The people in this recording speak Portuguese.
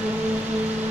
Música